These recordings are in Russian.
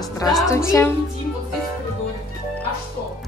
Здравствуйте. А что?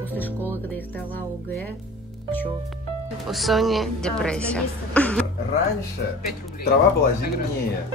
После школы, когда я сдала ОГЭ, чё? У Сони депрессия. Раньше трава была зеленее.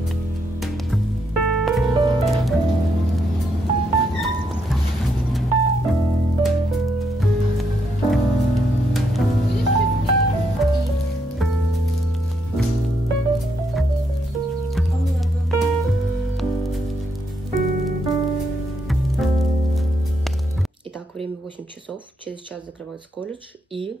8 часов. Через час закрывается колледж, и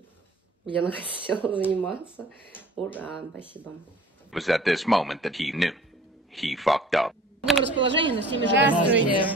я хотела заниматься. Ура, спасибо. Was at this moment that he knew he fucked up. Здравствуйте.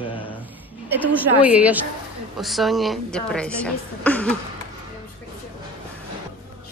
Это ужасно. Ой, я... У Сони депрессия.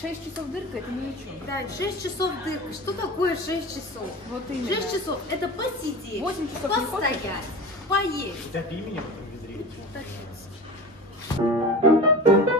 6 часов дырка, это не ничего. Да, 6 часов дырка. Что такое 6 часов? Вот именно. 6 часов это посидеть, 8 часов постоять, поесть.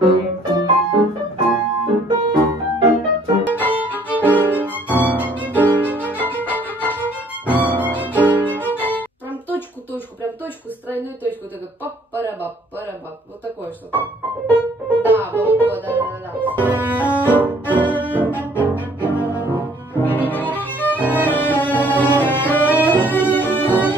Thank you.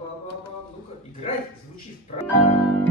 Ну-ка, играть звучит правильно.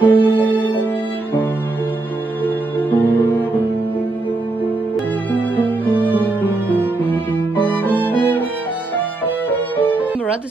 Мы рады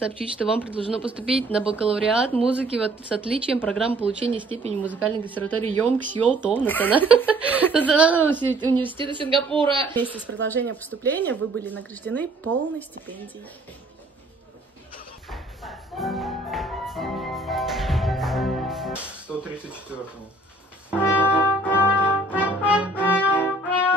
сообщить, что вам предложено поступить на бакалавриат музыки вот с отличием программы получения степени музыкальной консерватории Йонг Сьо То Национального университета Сингапура. Вместе с предложением поступления вы были награждены полной стипендией. Сто тридцать четвертому.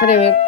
Привет.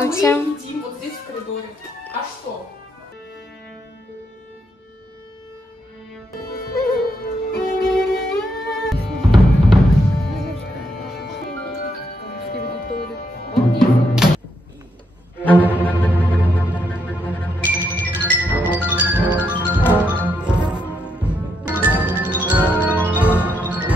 Здравствуйте. Да, мы едим вот здесь в коридоре. А что?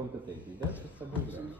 Мы в каком-то теке, да? Что с тобой играем?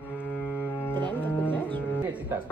Ты реально так играешь? Третий как?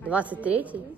23-й?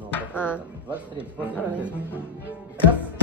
Ну, А. 23 после Давай. теста. Раз.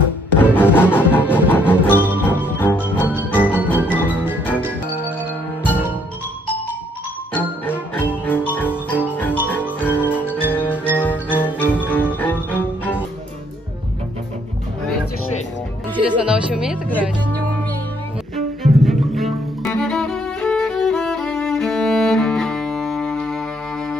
Интересно, она вообще умеет играть?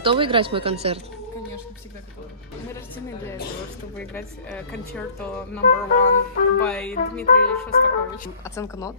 Готова играть мой концерт? Конечно, всегда готова. Мы рождены для этого, чтобы играть э, концерту number one by Дмитрий Шостакович. Оценка нот?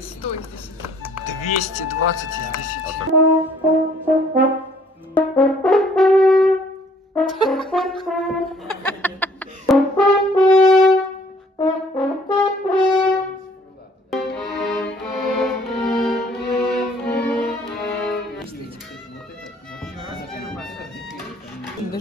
100 из 10. 220 из 10.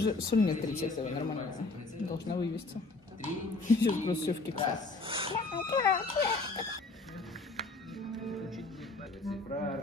Даже соль нет 30 нормально. Должна вывести. Сейчас просто все в кексах.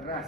Раз.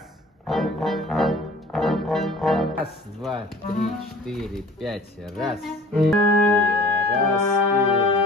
Два, три, четыре, пять. Раз. И раз, и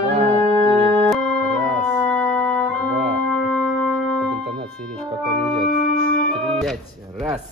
два, и раз, два. Интонации речь пока не идет. Три, пять. Раз.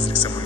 It's like someone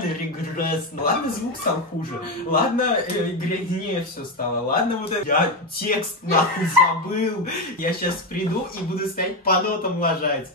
реально регрессно. Ладно, звук стал хуже. Ладно, э, грязнее все стало. Ладно, вот это... Я текст нахуй забыл. Я сейчас приду и буду стоять по нотам ложать.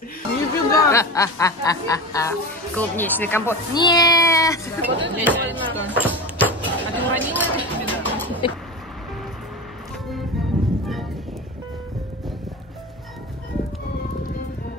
Клубничный компот. Нет! А ты уронила это себе?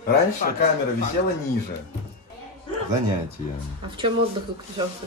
Раньше камера висела ниже. Занятия. А в чем отдых заключался?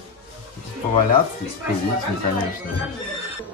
Поваляться, скурить, ну, конечно.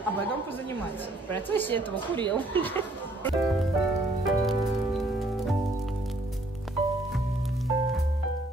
А потом позаниматься. В процессе этого курил.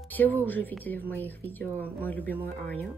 Все вы уже видели в моих видео мою любимую Аню.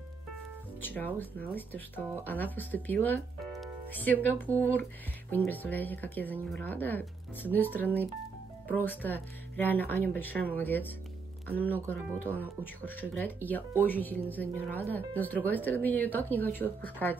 Вчера узналось то, что она поступила в Сингапур. Вы не представляете, как я за нее рада. С одной стороны, просто реально Аня большая молодец. Она много работала, она очень хорошо играет, и я очень сильно за нее рада. Но с другой стороны, я ее так не хочу отпускать.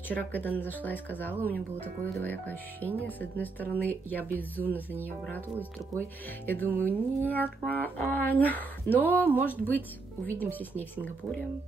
Вчера, когда она зашла и сказала, у меня было такое двоякое ощущение. С одной стороны, я безумно за нее обрадовалась, с другой, я думаю, нет, моя Аня. Но, может быть, увидимся с ней в Сингапуре.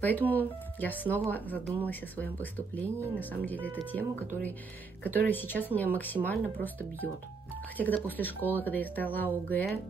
Поэтому я снова задумалась о своем поступлении. На самом деле, это тема, которой, которая сейчас меня максимально просто бьет. Хотя, когда после школы, когда я сдала ОГЭ,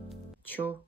чё,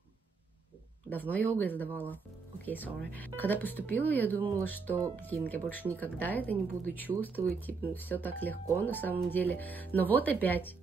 давно я ОГЭ сдавала. Окей, okay, sorry. Когда поступила, я думала, что, блин, я больше никогда это не буду чувствовать, типа, все так легко на самом деле. Но вот опять,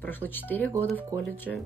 прошло 4 года в колледже,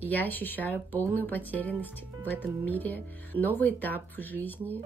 и я ощущаю полную потерянность в этом мире, новый этап в жизни,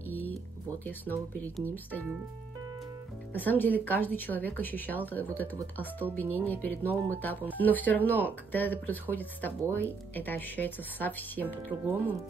и вот я снова перед ним стою. На самом деле каждый человек ощущал вот это вот остолбенение перед новым этапом. Но все равно, когда это происходит с тобой, это ощущается совсем по-другому.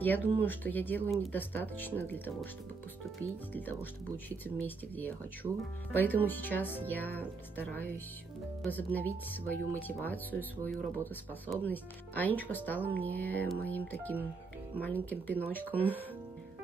Я думаю, что я делаю недостаточно для того, чтобы поступить, для того, чтобы учиться в месте, где я хочу. Поэтому сейчас я стараюсь возобновить свою мотивацию, свою работоспособность. Анечка стала мне моим таким маленьким пиночком.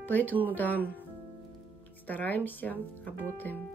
Поэтому, да, стараемся, работаем.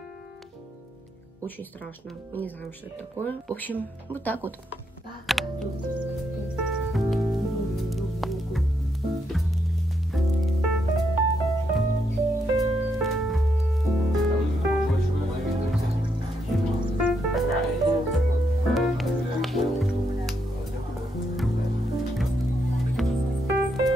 Очень страшно. Мы не знаем, что это такое. В общем, вот так вот. на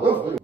Она в.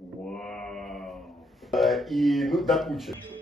Вау. Э, и, ну, до кучи.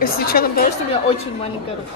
Если что, что у меня очень маленькая рука.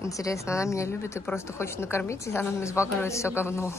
Интересно, она меня любит и просто хочет накормить, или она мне сбагривает все говно?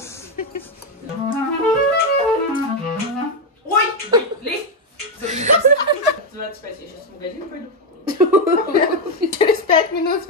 Ой, блин. 25, я сейчас в магазин пойду. Через пять минут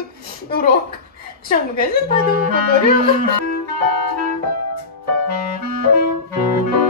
урок. Сейчас в магазин пойду, поговорю.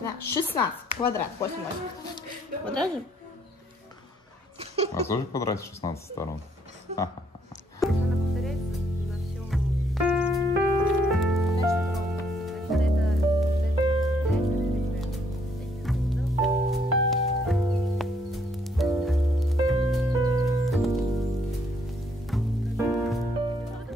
Да, 16 квадрат, 8 Квадрат же? А тоже квадрат 16 сторон? Ха-ха.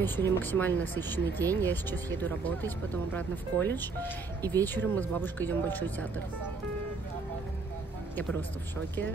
меня сегодня максимально насыщенный день. Я сейчас еду работать, потом обратно в колледж. И вечером мы с бабушкой идем в Большой театр. Я просто в шоке.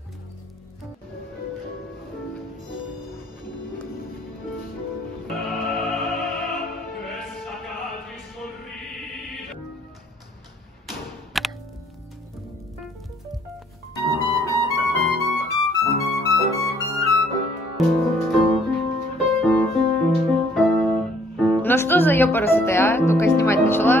Ну что за ёпарасы ты, а? Только снимать начала?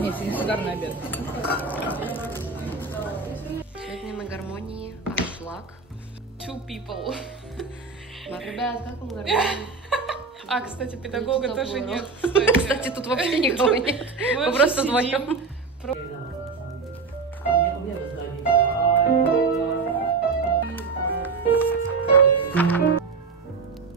Нет, не шикарный обед. Сегодня на гармонии аншлаг. Two people. Ну, ребят, как вам гармония? А, кстати, педагога тоже нет. рот. Кстати, тут вообще никого нет. Мы просто вдвоем.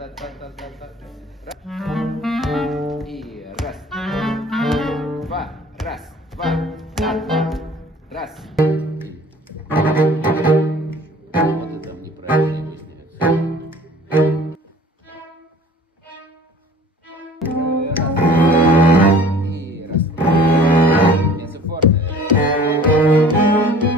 Та-та-та-та-та-та-та. Раз. И раз.